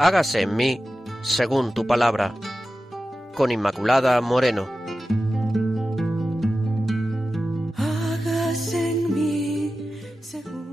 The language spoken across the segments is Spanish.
hágase en mí según tu palabra. Con Inmaculada Moreno.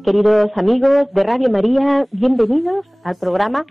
Queridos amigos de Radio María, bienvenidos al programa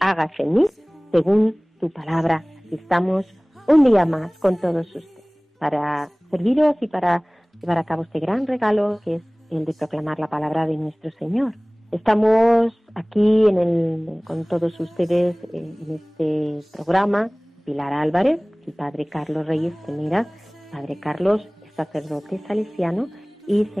Hágase en mí según tu palabra. Estamos un día más con todos ustedes para serviros y para llevar a cabo este gran regalo que es el de proclamar la palabra de nuestro Señor. Estamos aquí en el, con todos ustedes eh, en este programa, Pilar Álvarez, y Padre Carlos Reyes Temera. Padre Carlos es sacerdote salesiano y se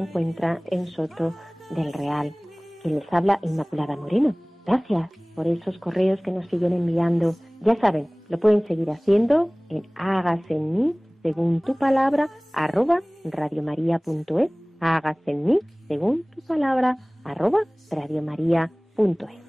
encuentra en Soto del Real. Quien les habla, Inmaculada Moreno. Gracias por esos correos que nos siguen enviando. Ya saben, lo pueden seguir haciendo en hágase en mí, según tu palabra, arroba radiomaria.es. Hágase en mí, según tu palabra, arroba radiomaria.es.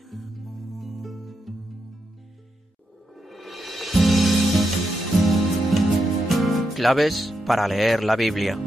Claves para leer la Biblia.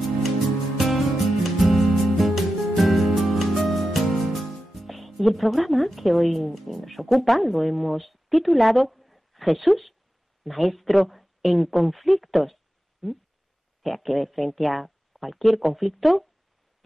Y el programa que hoy nos ocupa lo hemos titulado Jesús, Maestro en conflictos. ¿Mm? O sea que frente a cualquier conflicto,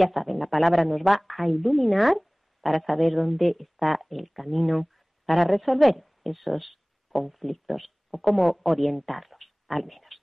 ya saben, la palabra nos va a iluminar para saber dónde está el camino para resolver esos conflictos o cómo orientarlos, al menos.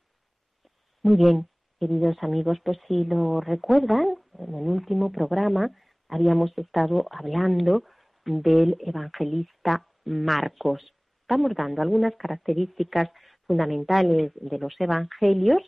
Muy bien, queridos amigos, pues si lo recuerdan, en el último programa habíamos estado hablando del evangelista Marcos. Estamos dando algunas características fundamentales de los evangelios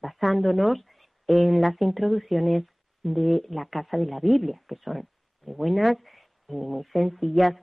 basándonos en las introducciones de la Casa de la Biblia, que son muy buenas y muy sencillas.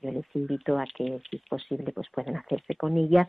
Yo les invito a que, si es posible, pues puedan hacerse con ellas,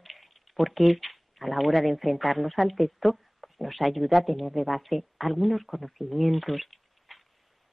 porque a la hora de enfrentarnos al texto, pues nos ayuda a tener de base algunos conocimientos.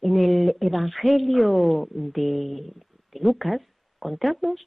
En el Evangelio de, Lucas contamos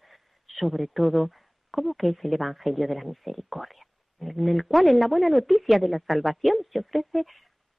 sobre todo cómo que es el Evangelio de la Misericordia, en el cual en la buena noticia de la salvación se ofrece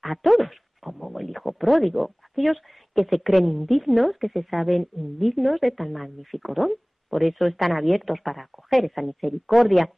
a todos, como el Hijo pródigo, aquellos que se creen indignos, que se saben indignos de tan magnífico don. Por eso están abiertos para acoger esa misericordia.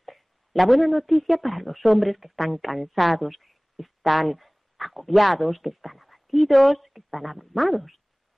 La buena noticia para los hombres que están cansados, que están agobiados, que están abatidos, que están abrumados.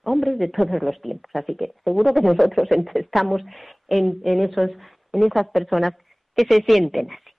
Hombres de todos los tiempos. Así que seguro que nosotros estamos en, en, esos, en esas personas que se sienten así.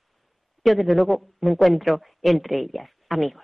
Yo desde luego me encuentro entre ellas, amigos.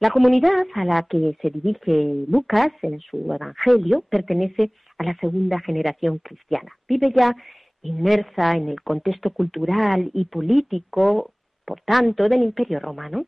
La comunidad a la que se dirige Lucas en su Evangelio pertenece a la segunda generación cristiana. Vive ya inmersa en el contexto cultural y político, por tanto, del Imperio Romano.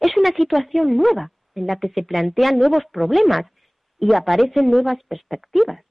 Es una situación nueva en la que se plantean nuevos problemas y aparecen nuevas perspectivas.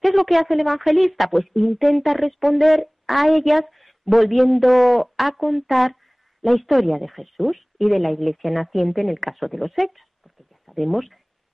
¿Qué es lo que hace el evangelista? Pues intenta responder a ellas volviendo a contar la historia de Jesús y de la iglesia naciente en el caso de los hechos, porque ya sabemos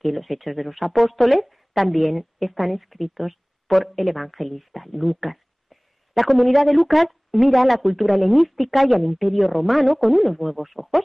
que los hechos de los apóstoles también están escritos por el evangelista Lucas. La comunidad de Lucas mira a la cultura helenística y al imperio romano con unos nuevos ojos,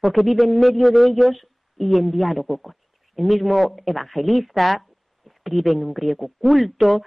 porque vive en medio de ellos y en diálogo con ellos. El mismo evangelista escribe en un griego culto,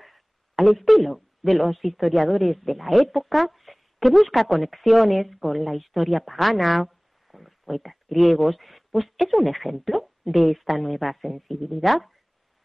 al estilo de los historiadores de la época, que busca conexiones con la historia pagana, con los poetas griegos, pues es un ejemplo de esta nueva sensibilidad.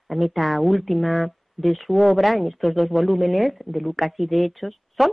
La meta última de su obra en estos dos volúmenes de Lucas y de Hechos son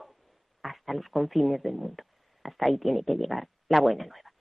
hasta los confines del mundo. Hasta ahí tiene que llegar la buena nueva.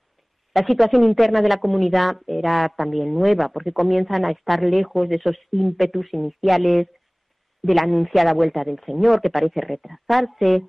La situación interna de la comunidad era también nueva porque comienzan a estar lejos de esos ímpetus iniciales de la anunciada vuelta del Señor que parece retrasarse,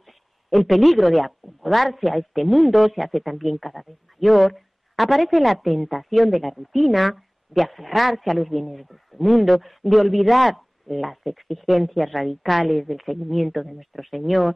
el peligro de acomodarse a este mundo se hace también cada vez mayor. Aparece la tentación de la rutina, de aferrarse a los bienes de este mundo, de olvidar las exigencias radicales del seguimiento de nuestro Señor.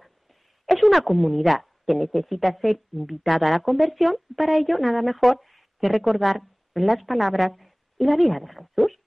Es una comunidad que necesita ser invitada a la conversión y para ello nada mejor que recordar las palabras y la vida de Jesús.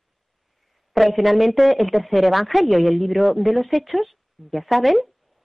Tradicionalmente el tercer evangelio y el libro de los hechos, ya saben,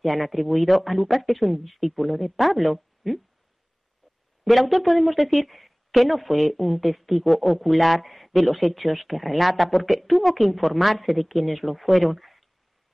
se han atribuido a Lucas, que es un discípulo de Pablo. Del autor podemos decir que no fue un testigo ocular de los hechos que relata, porque tuvo que informarse de quienes lo fueron.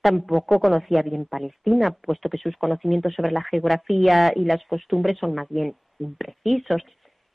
Tampoco conocía bien Palestina, puesto que sus conocimientos sobre la geografía y las costumbres son más bien imprecisos.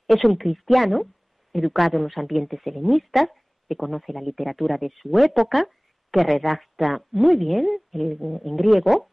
Es un cristiano, educado en los ambientes helenistas, que conoce la literatura de su época, que redacta muy bien en griego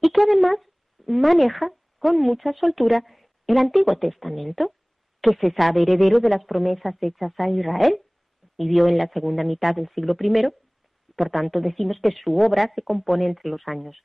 y que además maneja con mucha soltura el Antiguo Testamento, que se sabe heredero de las promesas hechas a Israel, vivió en la segunda mitad del siglo I, por tanto decimos que su obra se compone entre los años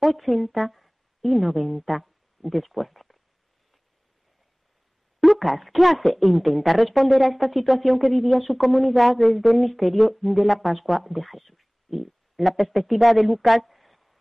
80 y 90 después Lucas, ¿qué hace? Intenta responder a esta situación que vivía su comunidad desde el misterio de la Pascua de Jesús. Y la perspectiva de Lucas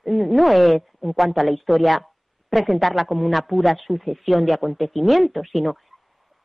no es, en cuanto a la historia, presentarla como una pura sucesión de acontecimientos, sino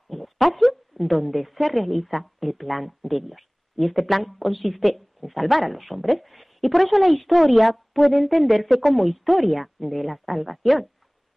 el espacio donde se realiza el plan de Dios. Y este plan consiste en salvar a los hombres. Y por eso la historia puede entenderse como historia de la salvación.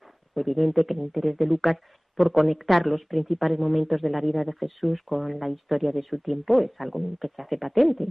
Es evidente que el interés de Lucas por conectar los principales momentos de la vida de Jesús con la historia de su tiempo es algo que se hace patente.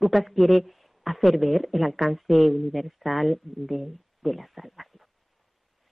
Lucas quiere hacer ver el alcance universal de la salvación.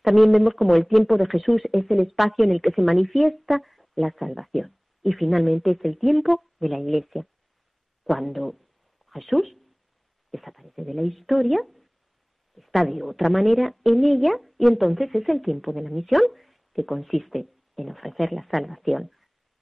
También vemos como el tiempo de Jesús es el espacio en el que se manifiesta la salvación. Y finalmente es el tiempo de la iglesia. Cuando Jesús desaparece de la historia, está de otra manera en ella y entonces es el tiempo de la misión que consiste en ofrecer la salvación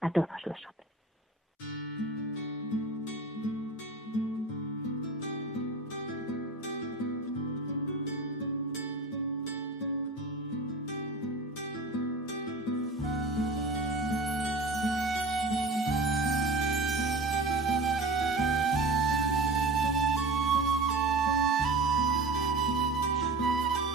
a todos los hombres.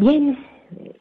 Bien,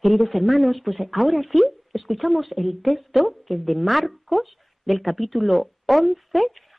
queridos hermanos, pues ahora sí, escuchamos el texto que es de Marcos, del capítulo 11,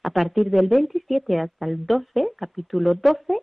a partir del 27 hasta el 12, capítulo 12,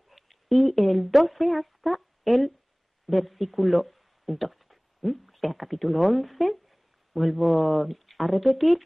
y el 12 hasta el versículo 12. O sea, capítulo 11, vuelvo a repetir,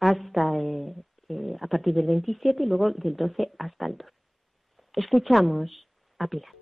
hasta eh, eh, a partir del 27 y luego del 12 hasta el 12. Escuchamos a Pilar.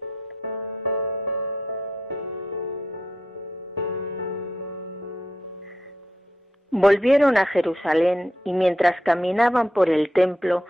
Volvieron a Jerusalén y mientras caminaban por el templo,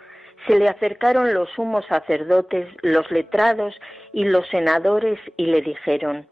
se le acercaron los sumos sacerdotes, los letrados y los senadores y le dijeron,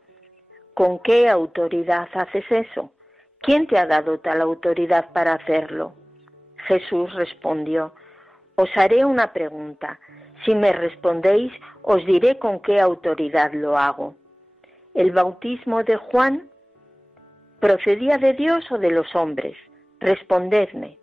¿con qué autoridad haces eso? ¿Quién te ha dado tal autoridad para hacerlo? Jesús respondió, Os haré una pregunta. Si me respondéis, os diré con qué autoridad lo hago. ¿El bautismo de Juan procedía de Dios o de los hombres? Respondedme.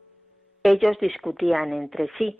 Ellos discutían entre sí.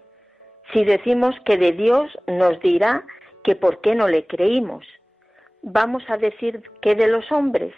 Si decimos que de Dios, nos dirá que por qué no le creímos. ¿Vamos a decir que de los hombres?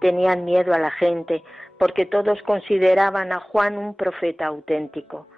Tenían miedo a la gente, porque todos consideraban a Juan un profeta auténtico.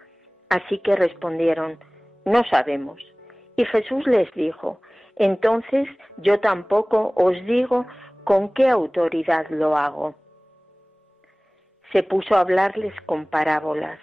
Así que respondieron, no sabemos. Y Jesús les dijo, entonces yo tampoco os digo con qué autoridad lo hago. Se puso a hablarles con parábolas.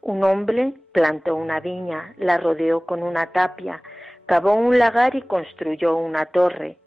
Un hombre plantó una viña, la rodeó con una tapia, cavó un lagar y construyó una torre.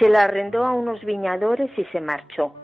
Se la arrendó a unos viñadores y se marchó.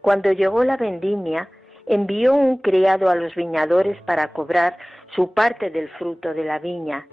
Cuando llegó la vendimia, envió un criado a los viñadores para cobrar su parte del fruto de la viña.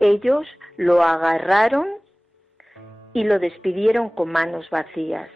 Ellos lo agarraron y lo despidieron con manos vacías.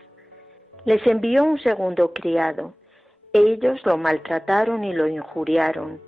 Les envió un segundo criado. Ellos lo maltrataron y lo injuriaron.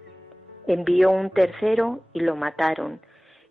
Envió un tercero y lo mataron.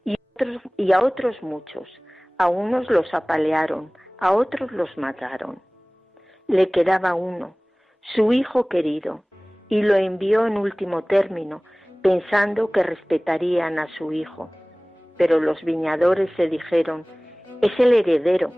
Y, y a otros muchos. A unos los apalearon, a otros los mataron le quedaba uno, su hijo querido, y lo envió en último término, pensando que respetarían a su hijo. Pero los viñadores se dijeron, es el heredero,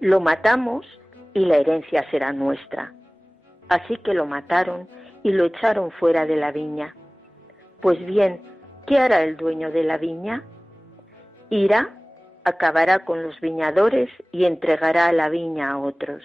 lo matamos y la herencia será nuestra. Así que lo mataron y lo echaron fuera de la viña. Pues bien, ¿qué hará el dueño de la viña? Irá, acabará con los viñadores y entregará la viña a otros.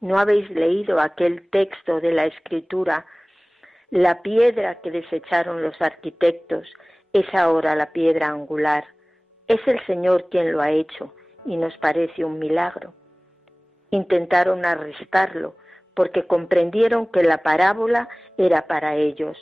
¿No habéis leído aquel texto de la Escritura? La piedra que desecharon los arquitectos es ahora la piedra angular. Es el Señor quien lo ha hecho y nos parece un milagro. Intentaron arrestarlo porque comprendieron que la parábola era para ellos,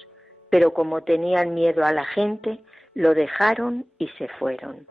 pero como tenían miedo a la gente, lo dejaron y se fueron.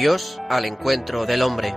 Dios al encuentro del hombre.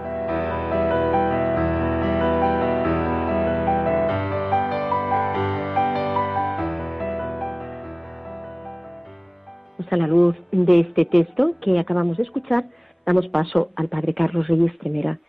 Pues a la luz de este texto que acabamos de escuchar, damos paso al Padre Carlos Reyes Tremera.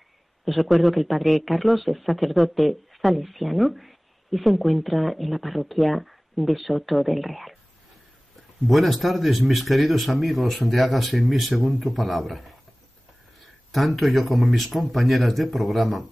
Les recuerdo que el Padre Carlos es sacerdote salesiano y se encuentra en la parroquia de Soto del Real. Buenas tardes, mis queridos amigos de Hágase en mí según tu palabra. Tanto yo como mis compañeras de programa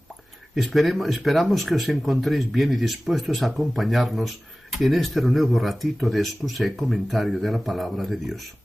esperamos que os encontréis bien y dispuestos a acompañarnos en este nuevo ratito de excusa y comentario de la palabra de Dios.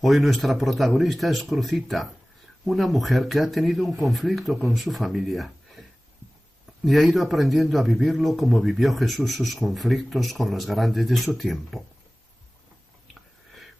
Hoy nuestra protagonista es Crucita, una mujer que ha tenido un conflicto con su familia y ha ido aprendiendo a vivirlo como vivió Jesús sus conflictos con los grandes de su tiempo.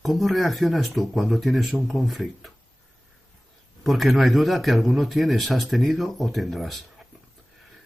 ¿Cómo reaccionas tú cuando tienes un conflicto? Porque no hay duda que alguno tienes, has tenido o tendrás.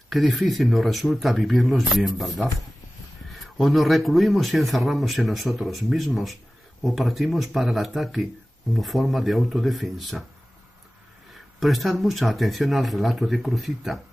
Qué difícil nos resulta vivirlos bien, ¿verdad? O nos recluimos y encerramos en nosotros mismos, o partimos para el ataque como forma de autodefensa. Prestad mucha atención al relato de Crucita.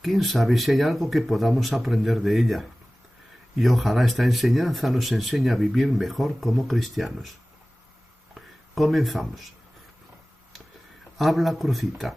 Quién sabe si hay algo que podamos aprender de ella. Y ojalá esta enseñanza nos enseñe a vivir mejor como cristianos. Comenzamos. Habla Crucita.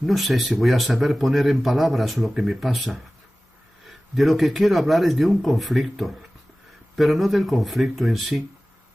No sé si voy a saber poner en palabras lo que me pasa. De lo que quiero hablar es de un conflicto, pero no del conflicto en sí,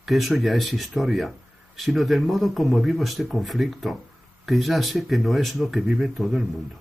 que eso ya es historia, sino del modo como vivo este conflicto, que ya sé que no es lo que vive todo el mundo.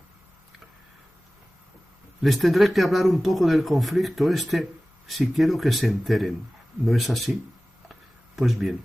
Les tendré que hablar un poco del conflicto este si quiero que se enteren. ¿No es así? Pues bien,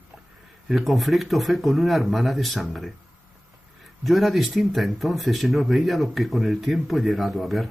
el conflicto fue con una hermana de sangre. Yo era distinta entonces y no veía lo que con el tiempo he llegado a ver.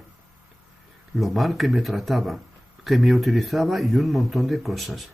Lo mal que me trataba, que me utilizaba y un montón de cosas.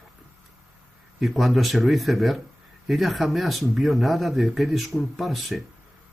Y cuando se lo hice ver, ella jamás vio nada de qué disculparse,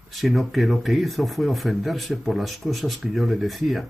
sino que lo que hizo fue ofenderse por las cosas que yo le decía,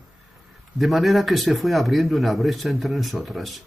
de manera que se fue abriendo una brecha entre nosotras.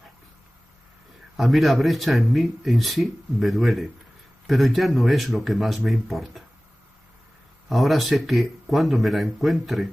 A mí la brecha en mí en sí me duele, pero ya no es lo que más me importa. Ahora sé que cuando me la encuentre,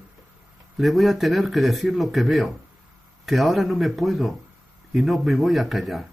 le voy a tener que decir lo que veo, que ahora no me puedo y no me voy a callar.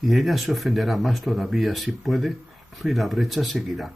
Y ella se ofenderá más todavía si puede y la brecha seguirá.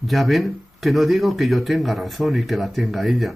Ya ven que no digo que yo tenga razón y que la tenga ella.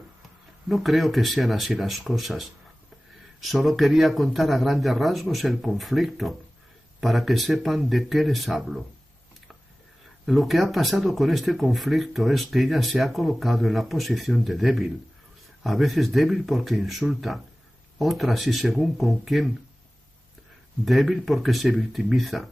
No creo que sean así las cosas. Solo quería contar a grandes rasgos el conflicto, para que sepan de qué les hablo. Lo que ha pasado con este conflicto es que ella se ha colocado en la posición de débil, a veces débil porque insulta, otras y según con quién, débil porque se victimiza,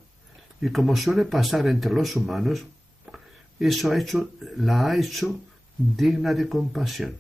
y como suele pasar entre los humanos, eso ha hecho, la ha hecho digna de compasión.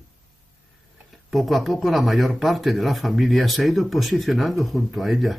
Poco a poco la mayor parte de la familia se ha ido posicionando junto a ella,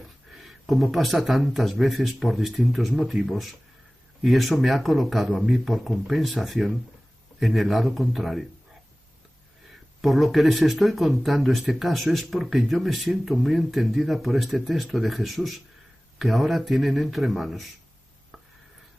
como pasa tantas veces por distintos motivos, y eso me ha colocado a mí por compensación en el lado contrario. Por lo que les estoy contando este caso es porque yo me siento muy entendida por este texto de Jesús que ahora tienen entre manos.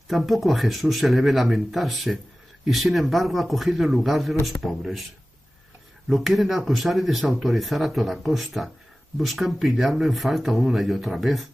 Tampoco a Jesús se le ve lamentarse, y sin embargo ha cogido el lugar de los pobres. Lo quieren acusar y desautorizar a toda costa, buscan pillarlo en falta una y otra vez,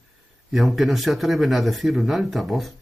y aunque no se atreven a decir en alta voz,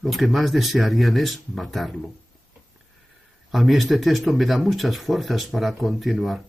lo que más desearían es matarlo. A mí este texto me da muchas fuerzas para continuar.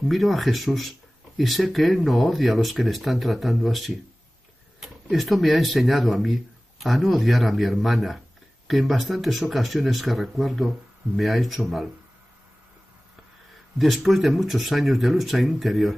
Miro a Jesús y sé que Él no odia a los que le están tratando así. Esto me ha enseñado a mí a no odiar a mi hermana, que en bastantes ocasiones que recuerdo me ha hecho mal. Después de muchos años de lucha interior,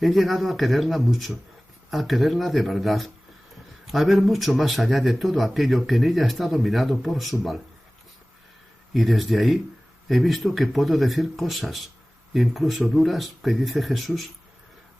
he llegado a quererla mucho, a quererla de verdad, a ver mucho más allá de todo aquello que en ella está dominado por su mal. Y desde ahí he visto que puedo decir cosas, incluso duras, que dice Jesús,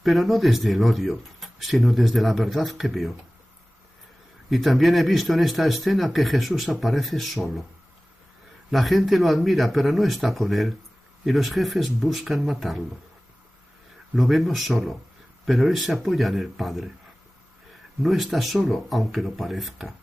pero no desde el odio, sino desde la verdad que veo. Y también he visto en esta escena que Jesús aparece solo. La gente lo admira, pero no está con él, y los jefes buscan matarlo. Lo vemos solo, pero él se apoya en el Padre. No está solo, aunque lo parezca.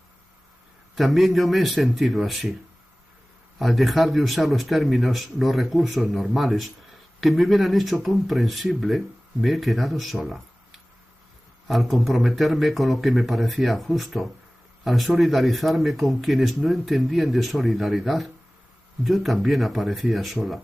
También yo me he sentido así. Al dejar de usar los términos, los recursos normales que me hubieran hecho comprensible, me he quedado sola. Al comprometerme con lo que me parecía justo, al solidarizarme con quienes no entendían de solidaridad, yo también aparecía sola.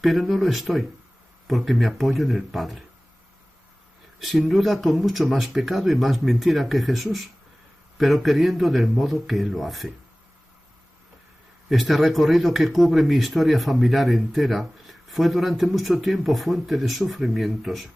Pero no lo estoy, porque me apoyo en el Padre sin duda con mucho más pecado y más mentira que Jesús, pero queriendo del modo que Él lo hace. Este recorrido que cubre mi historia familiar entera fue durante mucho tiempo fuente de sufrimientos,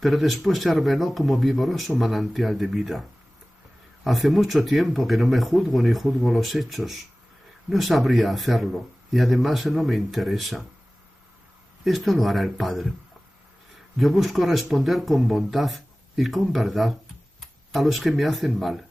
pero después se reveló como vigoroso manantial de vida. Hace mucho tiempo que no me juzgo ni juzgo los hechos. No sabría hacerlo, y además no me interesa. Esto lo hará el Padre. Yo busco responder con bondad y con verdad a los que me hacen mal.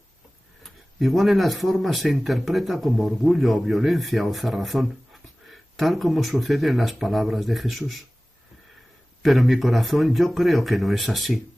Igual en las formas se interpreta como orgullo o violencia o cerrazón, tal como sucede en las palabras de Jesús. Pero mi corazón yo creo que no es así.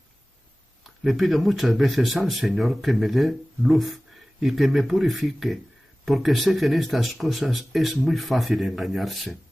Le pido muchas veces al Señor que me dé luz y que me purifique, porque sé que en estas cosas es muy fácil engañarse.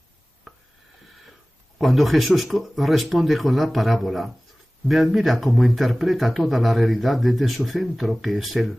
Cuando Jesús responde con la parábola, me admira cómo interpreta toda la realidad desde su centro, que es Él.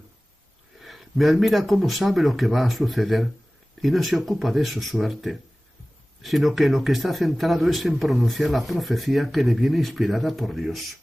Me admira cómo sabe lo que va a suceder y no se ocupa de su suerte, sino que lo que está centrado es en pronunciar la profecía que le viene inspirada por Dios.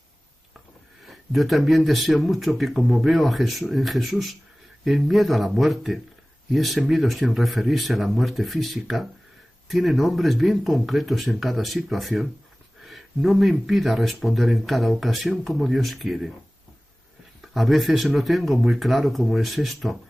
Yo también deseo mucho que como veo a Jesús, en Jesús el miedo a la muerte, y ese miedo sin referirse a la muerte física, tiene nombres bien concretos en cada situación, no me impida responder en cada ocasión como Dios quiere. A veces no tengo muy claro cómo es esto,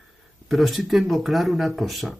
pero sí tengo claro una cosa.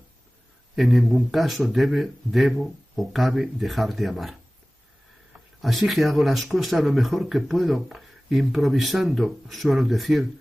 En ningún caso debe, debo o cabe dejar de amar. Así que hago las cosas lo mejor que puedo, improvisando, suelo decir,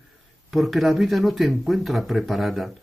porque la vida no te encuentra preparada,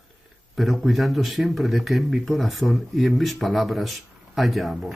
pero cuidando siempre de que en mi corazón y en mis palabras haya amor.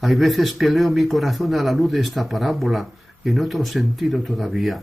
Hay veces que leo mi corazón a la luz de esta parábola, en otro sentido todavía.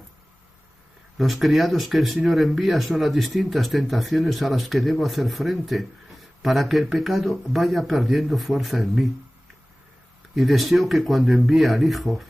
Los criados que el Señor envía son las distintas tentaciones a las que debo hacer frente, para que el pecado vaya perdiendo fuerza en mí. Y deseo que cuando envíe al Hijo,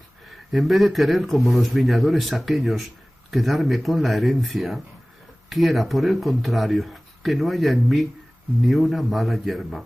en vez de querer como los viñadores aquellos quedarme con la herencia, quiera, por el contrario, que no haya en mí ni una mala hierba.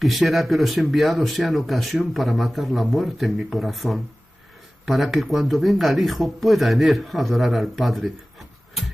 Quisiera que los enviados sean ocasión para matar la muerte en mi corazón, para que cuando venga el Hijo pueda en él adorar al Padre.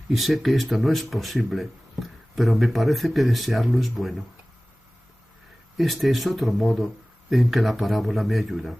Y sé que esto no es posible, pero me parece que desearlo es bueno. Este es otro modo en que la parábola me ayuda.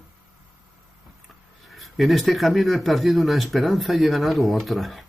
En este camino he perdido una esperanza y he ganado otra.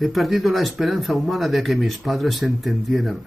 He perdido la esperanza humana de que mis padres entendieran,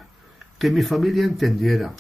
que mi familia entendiera.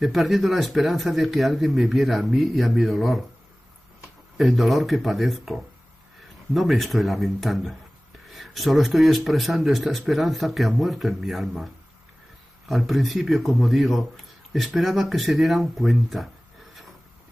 He perdido la esperanza de que alguien me viera a mí y a mi dolor, el dolor que padezco. No me estoy lamentando. Solo estoy expresando esta esperanza que ha muerto en mi alma. Al principio, como digo, esperaba que se dieran cuenta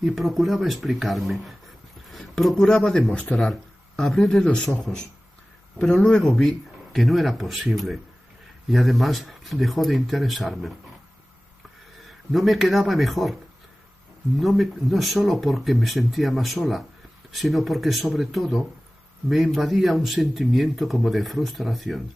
y procuraba explicarme, procuraba demostrar, abrirle los ojos, pero luego vi que no era posible y además dejó de interesarme. No me quedaba mejor, no, me, no solo porque me sentía más sola, sino porque sobre todo me invadía un sentimiento como de frustración,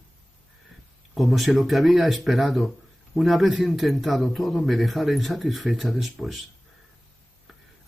como si lo que había esperado, una vez intentado todo, me dejara insatisfecha después.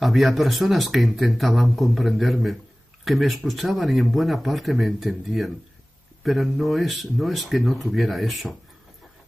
Había personas que intentaban comprenderme, que me escuchaban y en buena parte me entendían, pero no es, no es que no tuviera eso,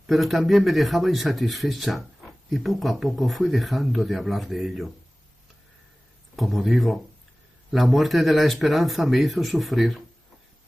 pero también me dejaba insatisfecha y poco a poco fui dejando de hablar de ello. Como digo, la muerte de la esperanza me hizo sufrir,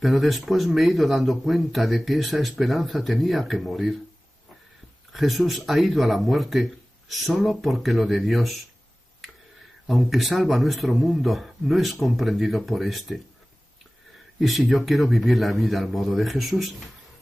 pero después me he ido dando cuenta de que esa esperanza tenía que morir. Jesús ha ido a la muerte sólo porque lo de Dios, aunque salva nuestro mundo, no es comprendido por éste. Y si yo quiero vivir la vida al modo de Jesús,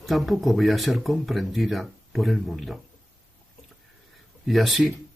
tampoco voy a ser comprendida por el mundo. Y así,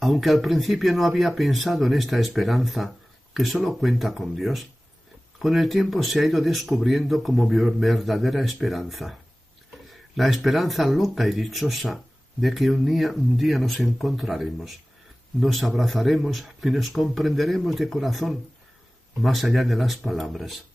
aunque al principio no había pensado en esta esperanza que sólo cuenta con Dios, con el tiempo se ha ido descubriendo como verdadera esperanza. La esperanza loca y dichosa de que un día, un día nos encontraremos, nos abrazaremos y nos comprenderemos de corazón, más allá de las palabras.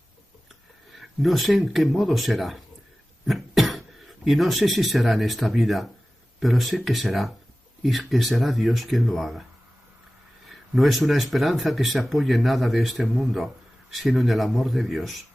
No sé en qué modo será. y no sé si será en esta vida, pero sé que será, y que será Dios quien lo haga. No es una esperanza que se apoye en nada de este mundo, sino en el amor de Dios.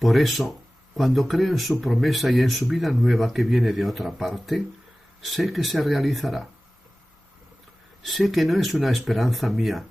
Por eso, cuando creo en su promesa y en su vida nueva que viene de otra parte, sé que se realizará. Sé que no es una esperanza mía,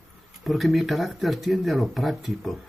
porque mi carácter tiende a lo práctico,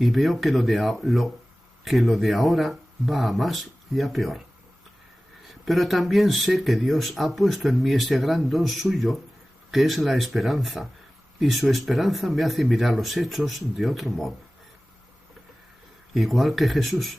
y veo que lo de, lo, que lo de ahora va a más y a peor. Pero también sé que Dios ha puesto en mí ese gran don suyo, que es la esperanza, y su esperanza me hace mirar los hechos de otro modo. Igual que Jesús,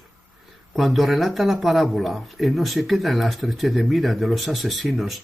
Cuando relata la parábola, él no se queda en la estrechez de mira de los asesinos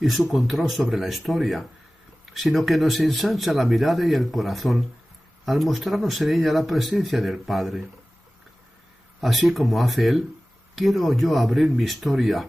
y su control sobre la historia, sino que nos ensancha la mirada y el corazón al mostrarnos en ella la presencia del Padre. Así como hace Él, quiero yo abrir mi historia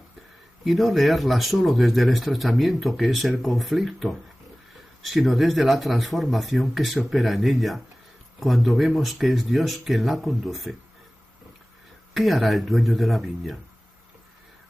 y no leerla sólo desde el estrechamiento que es el conflicto, sino desde la transformación que se opera en ella cuando vemos que es Dios quien la conduce. ¿Qué hará el dueño de la viña?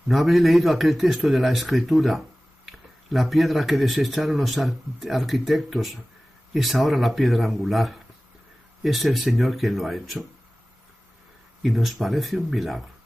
¿No habéis leído aquel texto de la Escritura? La piedra que desecharon los arquitectos es ahora la piedra angular. Es el Señor quien lo ha hecho. Y nos parece un milagro.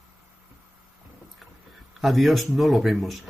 A Dios no lo vemos.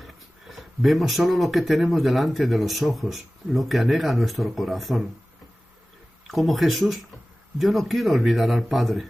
Vemos solo lo que tenemos delante de los ojos, lo que anega nuestro corazón. Como Jesús, yo no quiero olvidar al Padre.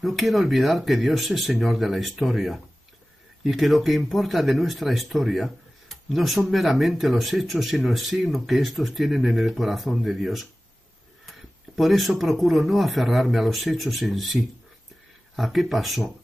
No quiero olvidar que Dios es Señor de la historia y que lo que importa de nuestra historia no son meramente los hechos, sino el signo que éstos tienen en el corazón de Dios. Por eso procuro no aferrarme a los hechos en sí, a qué pasó,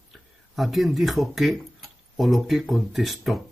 a quién dijo qué o lo que contestó,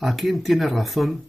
a quién tiene razón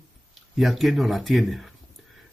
y a quién no la tiene,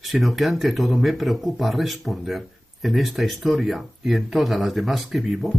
sino que ante todo me preocupa responder en esta historia y en todas las demás que vivo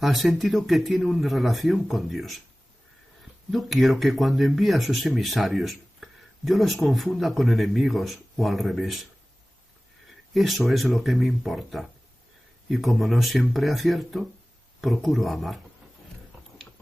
al sentido que tiene una relación con Dios. No quiero que cuando envíe a sus emisarios yo los confunda con enemigos o al revés. Eso es lo que me importa. Y como no siempre acierto, procuro amar.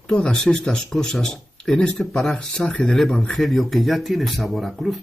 Todas estas cosas, en este pasaje del Evangelio que ya tiene sabor a cruz,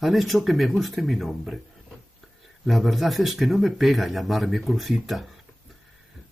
han hecho que me guste mi nombre. La verdad es que no me pega llamarme Crucita.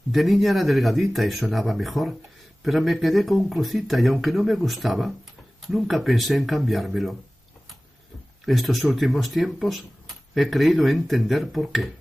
De niña era delgadita y sonaba mejor, pero me quedé con Crucita y aunque no me gustaba, nunca pensé en cambiármelo. Estos últimos tiempos he creído entender por qué.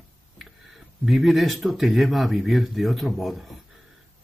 Vivir esto te lleva a vivir de otro modo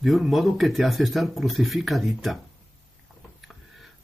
de un modo que te hace estar crucificadita.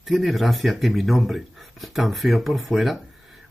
Tiene gracia que mi nombre, tan feo por fuera,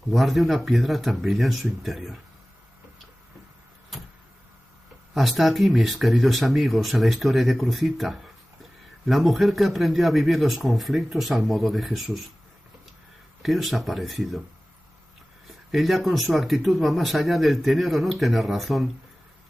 guarde una piedra tan bella en su interior. Hasta aquí, mis queridos amigos, la historia de Crucita, la mujer que aprendió a vivir los conflictos al modo de Jesús. ¿Qué os ha parecido? Ella con su actitud va más allá del tener o no tener razón,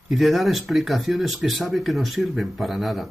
y de dar explicaciones que sabe que no sirven para nada.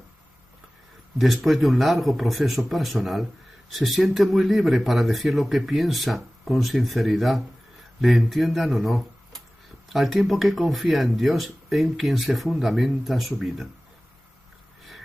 Después de un largo proceso personal, se siente muy libre para decir lo que piensa con sinceridad, le entiendan o no, al tiempo que confía en Dios en quien se fundamenta su vida.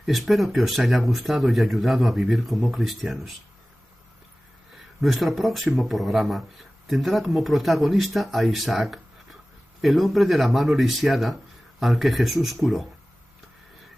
Espero que os haya gustado y ayudado a vivir como cristianos. Nuestro próximo programa tendrá como protagonista a Isaac, el hombre de la mano lisiada al que Jesús curó.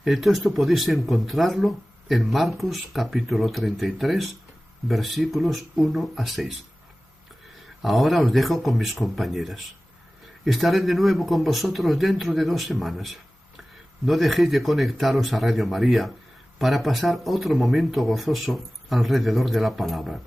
El texto podéis encontrarlo en Marcos capítulo 33 versículos 1 a 6. Ahora os dejo con mis compañeras. Estaré de nuevo con vosotros dentro de dos semanas. No dejéis de conectaros a Radio María para pasar otro momento gozoso alrededor de la palabra.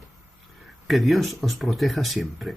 Que Dios os proteja siempre.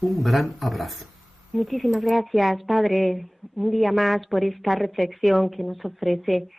Un gran abrazo. Muchísimas gracias, Padre, un día más por esta reflexión que nos ofrece.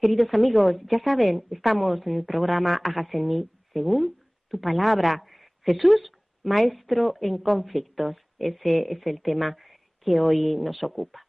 Queridos amigos, ya saben, estamos en el programa Hágase en mí según tu palabra. Jesús, maestro en conflictos. Ese es el tema que hoy nos ocupa.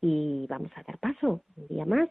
Y vamos a dar paso un día más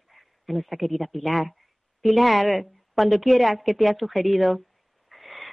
a nuestra querida Pilar. Pilar, cuando quieras, que te ha sugerido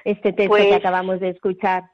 este texto que pues acabamos de escuchar?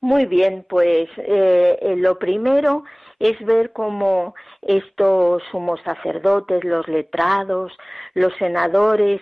Muy bien, pues eh, eh, lo primero es ver cómo estos sumos sacerdotes, los letrados, los senadores,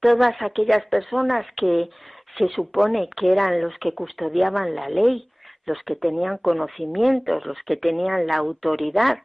todas aquellas personas que se supone que eran los que custodiaban la ley, los que tenían conocimientos, los que tenían la autoridad,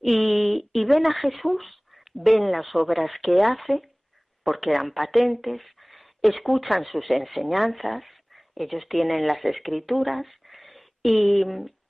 y, y ven a Jesús, ven las obras que hace, porque eran patentes, escuchan sus enseñanzas, ellos tienen las escrituras y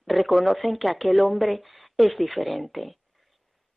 reconocen que aquel hombre es diferente.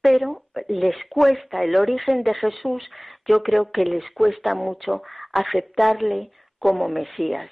Pero les cuesta el origen de Jesús, yo creo que les cuesta mucho aceptarle como Mesías,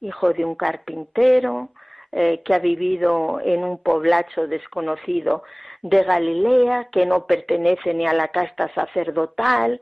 hijo de un carpintero, eh, que ha vivido en un poblacho desconocido de Galilea, que no pertenece ni a la casta sacerdotal,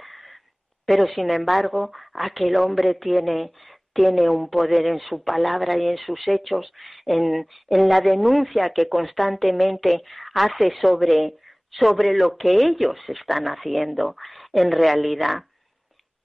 pero sin embargo aquel hombre tiene, tiene un poder en su palabra y en sus hechos, en, la denuncia que constantemente hace sobre, sobre lo que ellos están haciendo en realidad.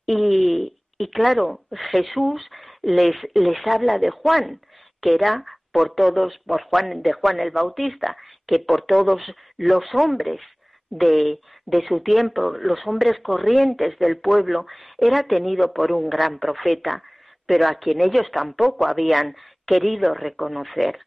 Y, y claro, Jesús les, les habla de Juan, que era por todos, por Juan, de Juan el Bautista, que por todos los hombres de, de, su tiempo, los hombres corrientes del pueblo, era tenido por un gran profeta, pero a quien ellos tampoco habían querido reconocer.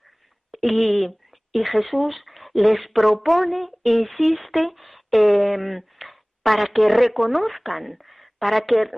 Y, Jesús les propone, insiste, eh, para que reconozcan, para que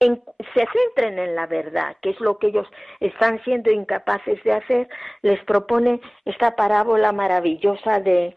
se centren en la verdad, que es lo que ellos están siendo incapaces de hacer, les propone esta parábola maravillosa de,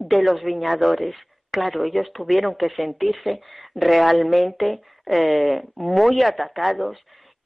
de los viñadores. Claro, ellos tuvieron que sentirse realmente eh, muy atacados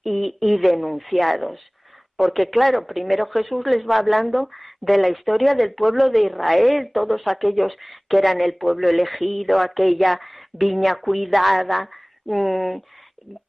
y, denunciados. Porque claro, primero Jesús les va hablando de la historia del pueblo de Israel, todos aquellos que eran el pueblo elegido, aquella viña cuidada, mmm,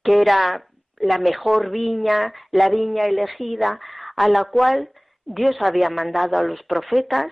que era la mejor viña, la viña elegida, a la cual Dios había mandado a los profetas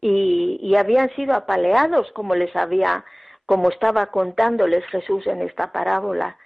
y, y, habían sido apaleados como les había, como estaba contándoles Jesús en esta parábola.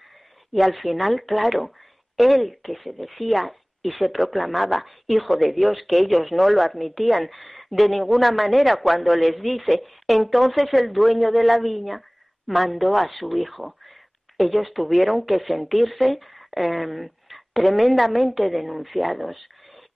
Y al final, claro, él que se decía y se proclamaba hijo de Dios, que ellos no lo admitían de ninguna manera cuando les dice, entonces el dueño de la viña mandó a su hijo ellos tuvieron que sentirse eh, tremendamente denunciados.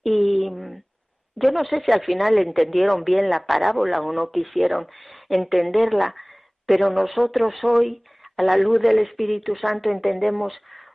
Y yo no sé si al final entendieron bien la parábola o no quisieron entenderla, pero nosotros hoy, a la luz del Espíritu Santo, entendemos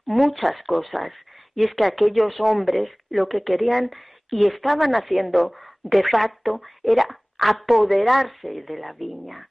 muchas cosas. Y es que aquellos hombres lo que querían y estaban haciendo de facto era apoderarse de la viña.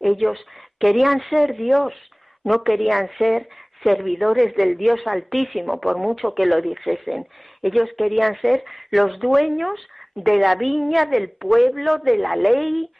Ellos querían ser Dios, no querían ser servidores del Dios Altísimo, por mucho que lo dijesen. Ellos querían ser los dueños de la viña, del pueblo, de la ley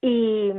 y,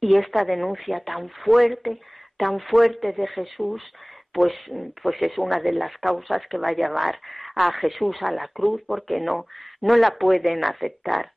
y esta denuncia tan fuerte, tan fuerte de Jesús, pues, pues es una de las causas que va a llevar a Jesús a la cruz porque no, no la pueden aceptar.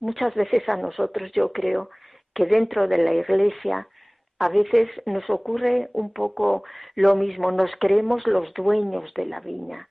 Muchas veces a nosotros yo creo que dentro de la iglesia a veces nos ocurre un poco lo mismo, nos creemos los dueños de la viña.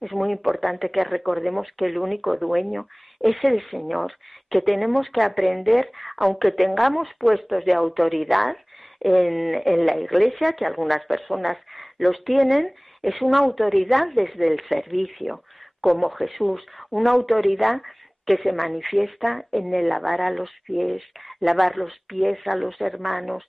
Es muy importante que recordemos que el único dueño es el Señor, que tenemos que aprender, aunque tengamos puestos de autoridad en, la iglesia, que algunas personas los tienen, es una autoridad desde el servicio, como Jesús, una autoridad que se manifiesta en el lavar a los pies, lavar los pies a los hermanos,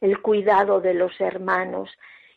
el cuidado de los hermanos,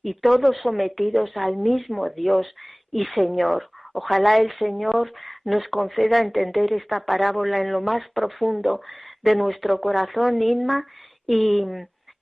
y todos sometidos al mismo Dios y Señor. Ojalá el Señor nos conceda entender esta parábola en lo más profundo de nuestro corazón, Inma, y,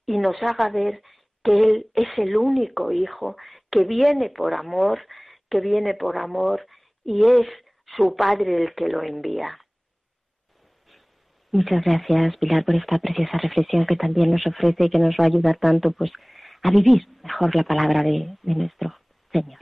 y nos haga ver que Él es el único Hijo que viene por amor, que viene por amor, y es su Padre el que lo envía. Muchas gracias, Pilar, por esta preciosa reflexión que también nos ofrece y que nos va a ayudar tanto pues, a vivir mejor la palabra de, de nuestro Señor.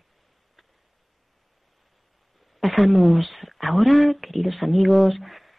Pasamos ahora, queridos amigos,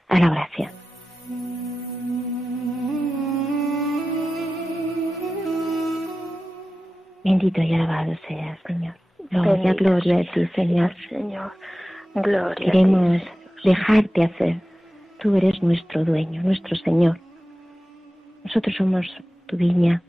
a la oración. Bendito y alabado seas, Señor. Gloria, gloria a ti, Señor. Señor, gloria. Queremos dejarte hacer Tú eres nuestro dueño, nuestro Señor. Nosotros somos tu viña.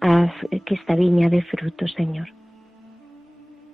Haz que esta viña dé fruto, Señor.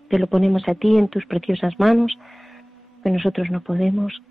Te lo ponemos a ti en tus preciosas manos, que nosotros no podemos,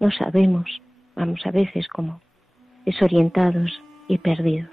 no sabemos, vamos a veces como desorientados y perdidos.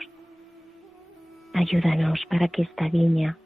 Ayúdanos para que esta viña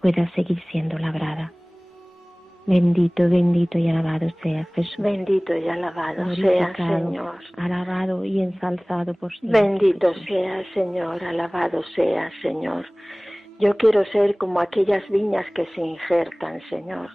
pueda seguir siendo labrada. Bendito, bendito y alabado sea Jesús. Bendito y alabado sea Señor. Alabado y ensalzado por siempre. Bendito sea Señor, alabado sea Señor. Yo quiero ser como aquellas viñas que se injertan, Señor,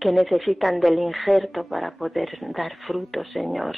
que necesitan del injerto para poder dar fruto, Señor.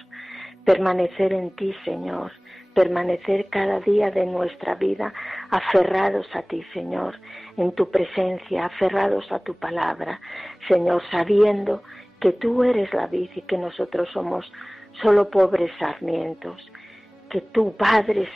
Permanecer en ti, Señor. Permanecer cada día de nuestra vida aferrados a ti, Señor, en tu presencia, aferrados a tu palabra, Señor, sabiendo que tú eres la vid y que nosotros somos solo pobres sarmientos, que tú, Padre,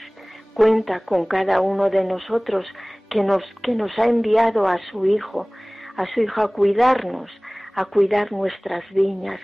cuenta con cada uno de nosotros que nos, que nos ha enviado a su Hijo, a su Hijo a cuidarnos, a cuidar nuestras viñas,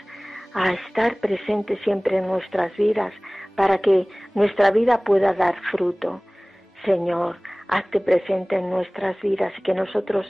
a estar presente siempre en nuestras vidas, para que nuestra vida pueda dar fruto. Señor, hazte presente en nuestras vidas y que nosotros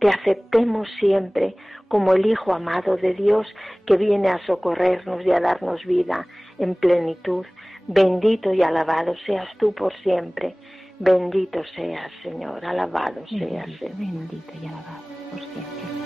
te aceptemos siempre como el Hijo amado de Dios que viene a socorrernos y a darnos vida en plenitud. Bendito y alabado seas tú por siempre. Bendito seas, Señor. Alabado seas. Bendito y alabado por siempre.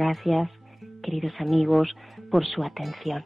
Gracias, queridos amigos, por su atención.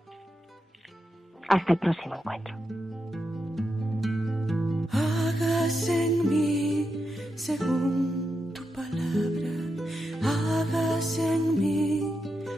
Hasta el próximo encuentro. Hágase en mí según tu palabra. Hágase en mí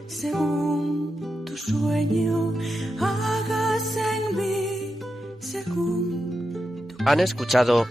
según tu sueño. Hágase en mí según tu... Han escuchado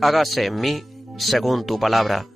Hágase en mí según tu palabra,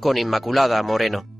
con Inmaculada Moreno.